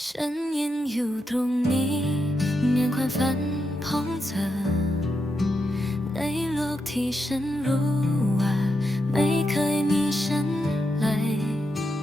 ฉันยังอยู่ตรงนี้ยังความฝันของเธอ ในโลกที่ฉันรู้ว่า ไม่เคยมีฉันเลย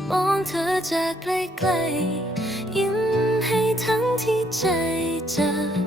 มองเธอจากไกลๆ ยิ้มให้ทั้งที่ใจเจ็บ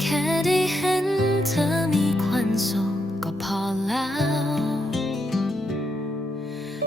แค่ได้เห็นเธอมีความสุขก็พอแล้ว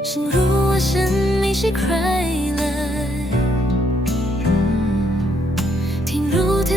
ฉันรู้ว่าฉันไม่ใช่ใครเลย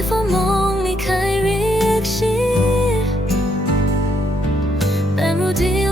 เฝ้ามองไม่เคยเรียกชื่อแต่รู้ดี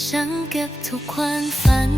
ฉันเก็บทุกความฝัน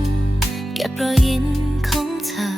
เก็บรอยยิ้มของเธอ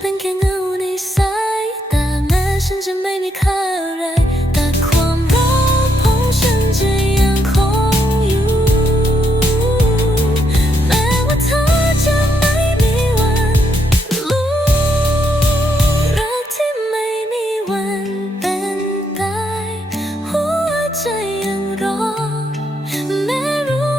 เป็นแค่เงาในสายตาแม้ฉันจะไม่มีค่าอะไร